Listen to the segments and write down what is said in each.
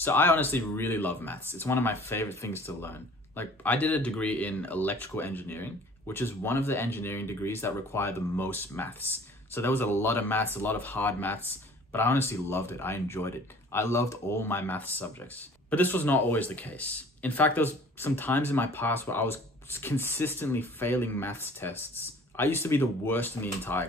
So I honestly really love maths. It's one of my favorite things to learn. Like I did a degree in electrical engineering, which is one of the engineering degrees that require the most maths. So there was a lot of maths, a lot of hard maths, but I honestly loved it. I enjoyed it. I loved all my math subjects. But this was not always the case. In fact, there was some times in my past where I was consistently failing maths tests. I used to be the worst in the entire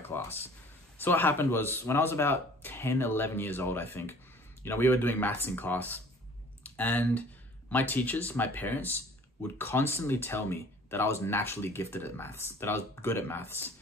class. So what happened was when I was about 10, 11 years old, I think, you know, we were doing maths in class and my teachers, my parents would constantly tell me that I was naturally gifted at maths, that I was good at maths.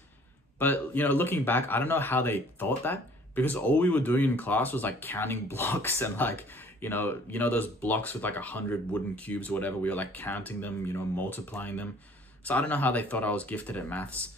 But, you know, looking back, I don't know how they thought that because all we were doing in class was like counting blocks and like, you know, you know those blocks with like a hundred wooden cubes or whatever. We were like counting them, you know, multiplying them. So I don't know how they thought I was gifted at maths.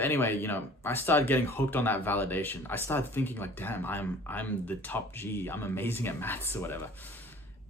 But anyway, you know, I started getting hooked on that validation. I started thinking like, damn, I'm I'm the top G. I'm amazing at maths or whatever.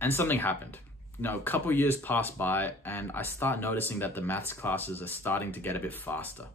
And something happened. You know, a couple years passed by and I start noticing that the maths classes are starting to get a bit faster.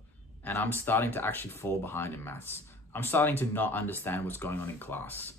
And I'm starting to actually fall behind in maths. I'm starting to not understand what's going on in class.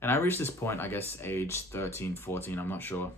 And I reached this point, I guess age 13, 14, I'm not sure.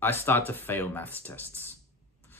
I start to fail maths tests.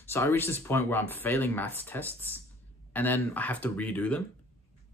So I reached this point where I'm failing maths tests and then I have to redo them.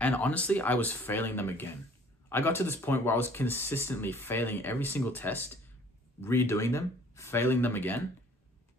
And honestly, I was failing them again. I got to this point where I was consistently failing every single test, redoing them, failing them again.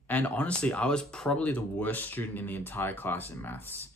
And honestly, I was probably the worst student in the entire class in maths.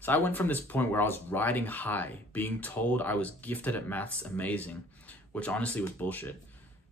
So I went from this point where I was riding high, being told I was gifted at maths amazing, which honestly was bullshit,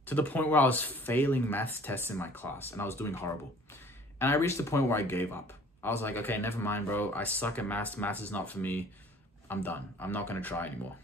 to the point where I was failing maths tests in my class and I was doing horrible. And I reached the point where I gave up. I was like, okay, never mind, bro. I suck at maths. Maths is not for me. I'm done. I'm not going to try anymore.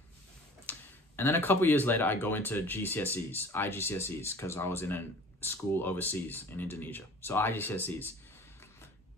And then a couple years later, I go into GCSEs, IGCSEs, because I was in a school overseas in Indonesia. So IGCSEs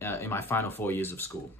uh, in my final four years of school.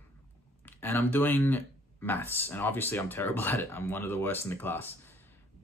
And I'm doing maths, and obviously I'm terrible at it. I'm one of the worst in the class.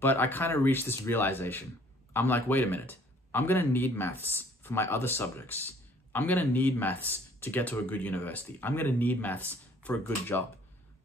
But I kind of reached this realization. I'm like, wait a minute. I'm going to need maths for my other subjects. I'm going to need maths to get to a good university. I'm going to need maths for a good job.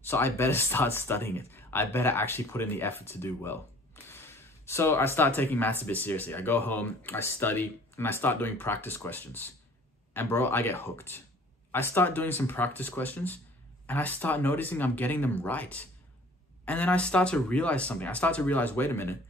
So I better start studying it. I better actually put in the effort to do well. So I start taking maths a bit seriously. I go home, I study, and I start doing practice questions. And bro, I get hooked. I start doing some practice questions and I start noticing I'm getting them right. And then I start to realize something. I start to realize, wait a minute,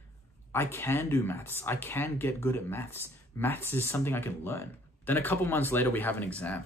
I can do maths. I can get good at maths. Maths is something I can learn. Then a couple months later, we have an exam.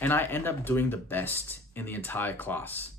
And I end up doing the best in the entire class.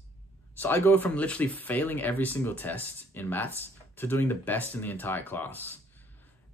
So I go from literally failing every single test in maths to doing the best in the entire class.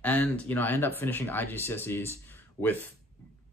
And, you know, I end up finishing IGCSEs with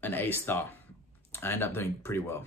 an A star. I end up doing pretty well.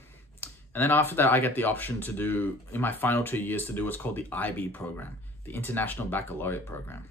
And then after that, I get the option to do, in my final two years, to do what's called the IB program, the International Baccalaureate Program.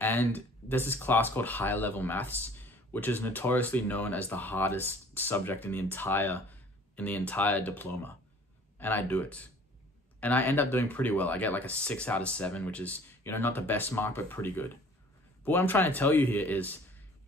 And there's this class called High Level Maths, which is notoriously known as the hardest subject in the entire in the entire diploma. And I do it. And I end up doing pretty well. I get like a six out of seven, which is, you know, not the best mark, but pretty good. But what I'm trying to tell you here is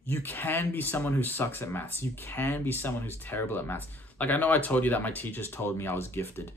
you can be someone who sucks at maths. You can be someone who's terrible at maths. Like I know I told you that my teachers told me I was gifted,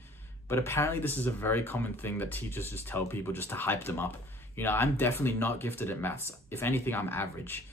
but apparently this is a very common thing that teachers just tell people just to hype them up. You know, I'm definitely not gifted at maths. If anything, I'm average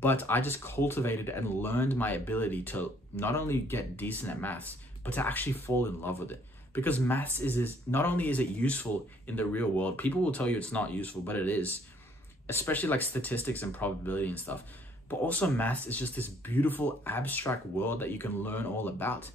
but I just cultivated and learned my ability to not only get decent at maths, but to actually fall in love with it. Because maths is, is not only is it useful in the real world, people will tell you it's not useful, but it is, especially like statistics and probability and stuff. But also maths is just this beautiful abstract world that you can learn all about.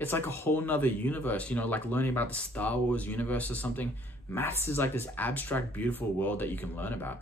It's like a whole nother universe, you know, like learning about the Star Wars universe or something. Maths is like this abstract, beautiful world that you can learn about.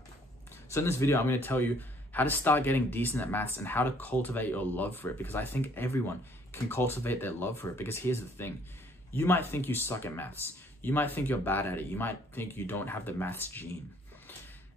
So in this video, I'm going to tell you how to start getting decent at maths and how to cultivate your love for it because I think everyone can cultivate their love for it because here's the thing. You might think you suck at maths. You might think you're bad at it. You might think you don't have the maths gene.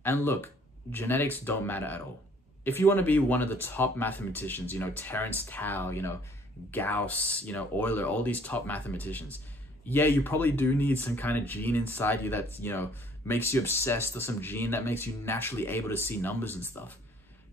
And look, genetics don't matter at all. If you want to be one of the top mathematicians, you know, Terence Tao, you know, Gauss, you know, Euler, all these top mathematicians, yeah, you probably do need some kind of gene inside you that, you know, makes you obsessed or some gene that makes you naturally able to see numbers and stuff.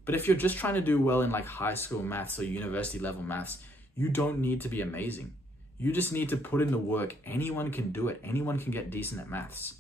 But if you're just trying to do well in like high school maths or university level maths, you don't need to be amazing. You just need to put in the work. Anyone can do it. Anyone can get decent at maths.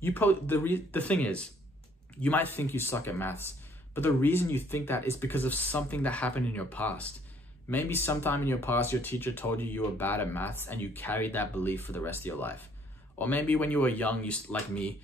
You probably the re, the thing is, You might think you suck at maths, but the reason you think that is because of something that happened in your past. Maybe sometime in your past, your teacher told you you were bad at maths and you carried that belief for the rest of your life. Or maybe when you were young, you like me,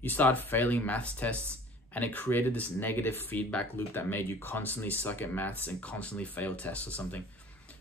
you started failing maths tests and it created this negative feedback loop that made you constantly suck at maths and constantly fail tests or something.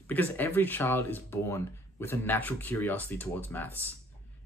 Because every child is born with a natural curiosity towards maths.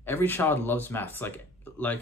Every child loves maths. Like, like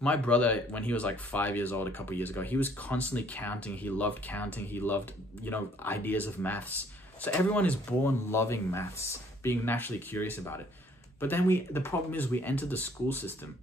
my brother, when he was like five years old a couple years ago, he was constantly counting. He loved counting. He loved, you know, ideas of maths. So everyone is born loving maths, being naturally curious about it. But then we, the problem is we enter the school system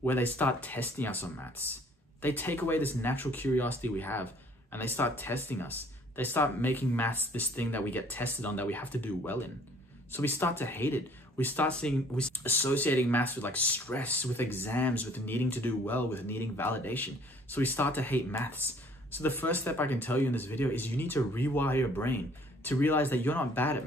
where they start testing us on maths. They take away this natural curiosity we have and they start testing us. They start making maths this thing that we get tested on that we have to do well in. So we start to hate it. We start seeing, we associating maths with like stress, with exams, with needing to do well, with needing validation. So we start to hate maths. So the first step I can tell you in this video is you need to rewire your brain to realize that you're not bad at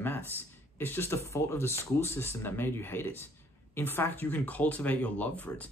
maths. It's just the fault of the school system that made you hate it. In fact, you can cultivate your love for it.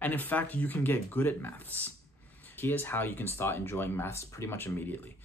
And in fact, you can get good at maths. Here's how you can start enjoying maths pretty much immediately.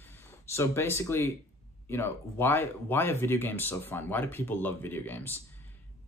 So basically, you know, why why are video games so fun? Why do people love video games?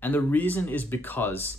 And the reason is because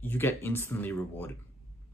you get instantly rewarded.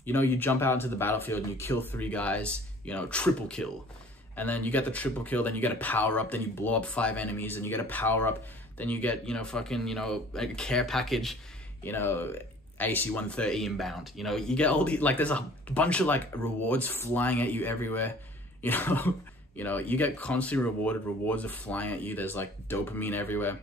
You know, you jump out into the battlefield and you kill three guys, you know, triple kill. And then you get the triple kill, then you get a power up, then you blow up five enemies, and you get a power up, then you get, you know, fucking, you know, like a care package, you know, AC-130 inbound. You know, you get all these, like, there's a bunch of, like, rewards flying at you everywhere, you know. you know, you get constantly rewarded, rewards are flying at you, there's, like, dopamine everywhere.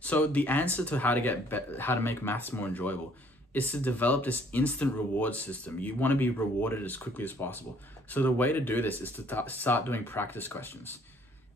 So the answer to how to get, how to make maths more enjoyable is to develop this instant reward system. You want to be rewarded as quickly as possible. So the way to do this is to start doing practice questions.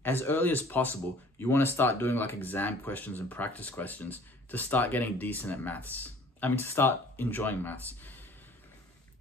As early as possible, you want to start doing like exam questions and practice questions to start getting decent at maths. I mean, to start enjoying maths.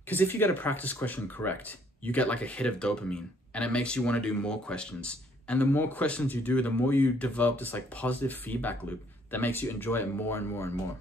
Because if you get a practice question correct, you get like a hit of dopamine and it makes you want to do more questions. And the more questions you do, the more you develop this like positive feedback loop that makes you enjoy it more and more and more.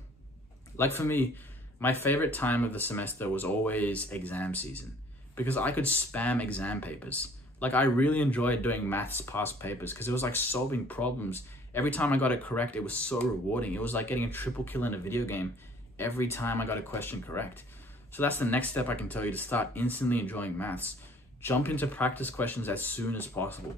Like for me, my favorite time of the semester was always exam season because I could spam exam papers. Like I really enjoyed doing maths past papers because it was like solving problems. Every time I got it correct, it was so rewarding. It was like getting a triple kill in a video game every time I got a question correct. So that's the next step I can tell you to start instantly enjoying maths. Jump into practice questions as soon as possible.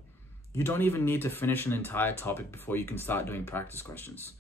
You don't even need to finish an entire topic before you can start doing practice questions.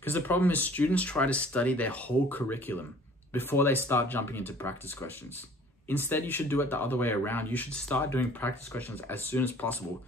Because the problem is students try to study their whole curriculum before they start jumping into practice questions. Instead, you should do it the other way around. You should start doing practice questions as soon as possible,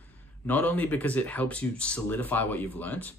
not only because it helps you solidify what you've learned,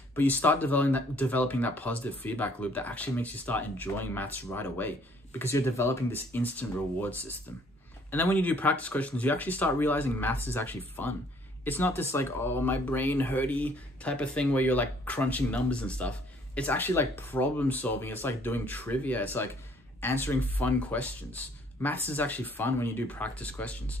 but you start developing that, developing that positive feedback loop that actually makes you start enjoying maths right away because you're developing this instant reward system. And then when you do practice questions, you actually start realizing maths is actually fun. It's not this like, oh, my brain hurty type of thing where you're like crunching numbers and stuff. It's actually like problem solving. It's like doing trivia. It's like answering fun questions. Maths is actually fun when you do practice questions.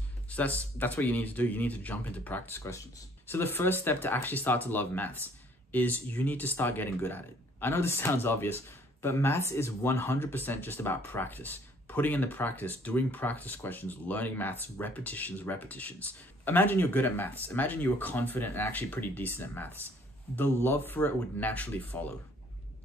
So that's that's what you need to do. You need to jump into practice questions. So the first step to actually start to love maths is you need to start getting good at it. I know this sounds obvious, but maths is 100% just about practice. Putting in the practice, doing practice questions, learning maths, repetitions, repetitions. Imagine you're good at maths. Imagine you were confident and actually pretty decent at maths. The love for it would naturally follow.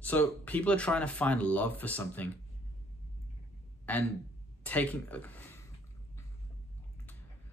So people are trying to find love for something and taking.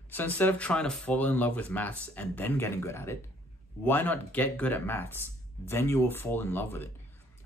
So instead of trying to fall in love with maths and then getting good at it, why not get good at maths? Then you will fall in love with it.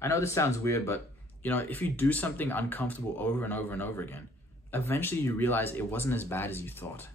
I know this sounds weird, but you know, if you do something uncomfortable over and over and over again, eventually you realize it wasn't as bad as you thought.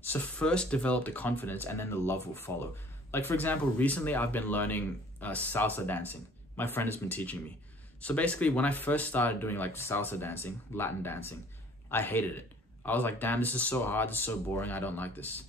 So first develop the confidence and then the love will follow. Like for example, recently I've been learning uh, salsa dancing. My friend has been teaching me. So basically when I first started doing like salsa dancing, Latin dancing, I hated it. I was like, damn, this is so hard, this is so boring, I don't like this.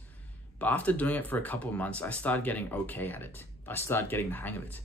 But after doing it for a couple of months, I started getting okay at it. I started getting the hang of it.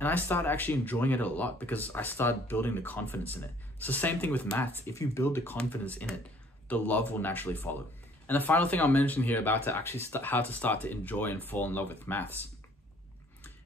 And I started actually enjoying it a lot because I started building the confidence in it. So same thing with maths. If you build the confidence in it, the love will naturally follow. And the final thing I'll mention here about to actually how to start to enjoy and fall in love with maths.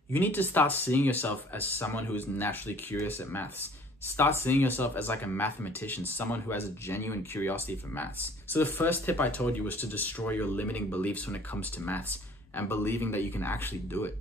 You need to start seeing yourself as someone who is naturally curious at maths Start seeing yourself as like a mathematician, someone who has a genuine curiosity for maths. So the first tip I told you was to destroy your limiting beliefs when it comes to maths and believing that you can actually do it.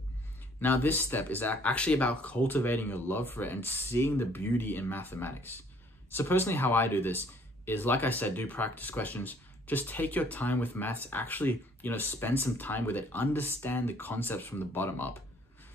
Now this step is actually about cultivating your love for it and seeing the beauty in mathematics. So personally how I do this is like I said, do practice questions, just take your time with maths, actually, you know, spend some time with it, understand the concepts from the bottom up.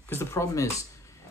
Because the problem is,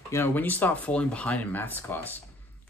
you know, when you start falling behind in maths class,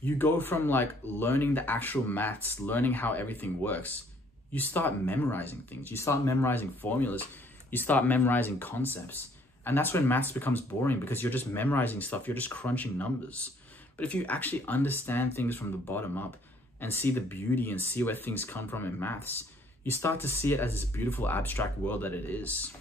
you go from like learning the actual maths, learning how everything works, you start memorizing things, you start memorizing formulas, you start memorizing concepts. And that's when maths becomes boring because you're just memorizing stuff, you're just crunching numbers. But if you actually understand things from the bottom up and see the beauty and see where things come from in maths, you start to see it as this beautiful abstract world that it is.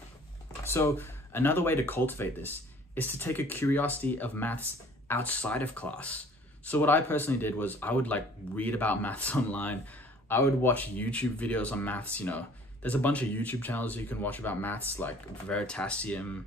So another way to cultivate this is to take a curiosity of maths outside of class. So what I personally did was I would like read about maths online. I would watch YouTube videos on maths, you know. There's a bunch of YouTube channels you can watch about maths like Veritasium,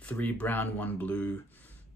3 Brown, 1 Blue,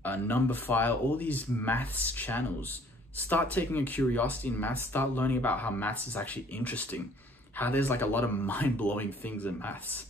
uh, Numberphile, all these maths channels. Start taking a curiosity in maths, start learning about how maths is actually interesting how there's like a lot of mind-blowing things in maths.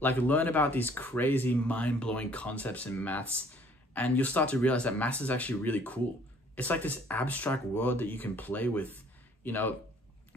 Like learn about these crazy mind-blowing concepts in maths and you'll start to realize that maths is actually really cool. It's like this abstract world that you can play with, you know,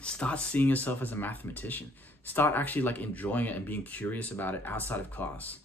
start seeing yourself as a mathematician. Start actually like enjoying it and being curious about it outside of class.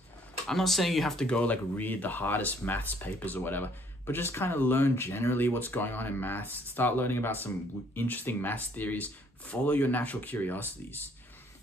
I'm not saying you have to go like read the hardest maths papers or whatever, but just kind of learn generally what's going on in maths. Start learning about some interesting maths theories, follow your natural curiosities.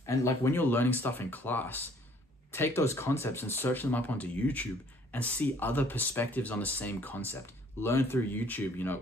And like when you're learning stuff in class, take those concepts and search them up onto YouTube and see other perspectives on the same concept. Learn through YouTube, you know,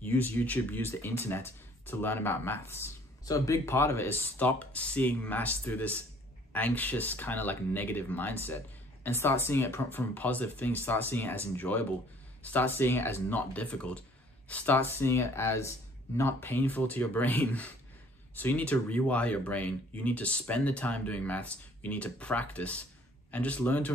use YouTube, use the internet to learn about maths. So a big part of it is stop seeing maths through this anxious kind of like negative mindset and start seeing it from positive things. Start seeing it as enjoyable. Start seeing it as not difficult. Start seeing it as not painful to your brain. so you need to rewire your brain. You need to spend the time doing maths. You need to practice and just learn to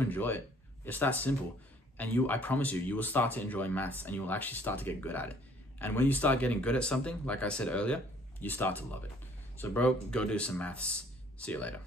enjoy it. It's that simple. And you, I promise you, you will start to enjoy maths and you will actually start to get good at it. And when you start getting good at something, like I said earlier, you start to love it. So bro, go do some maths. See you later.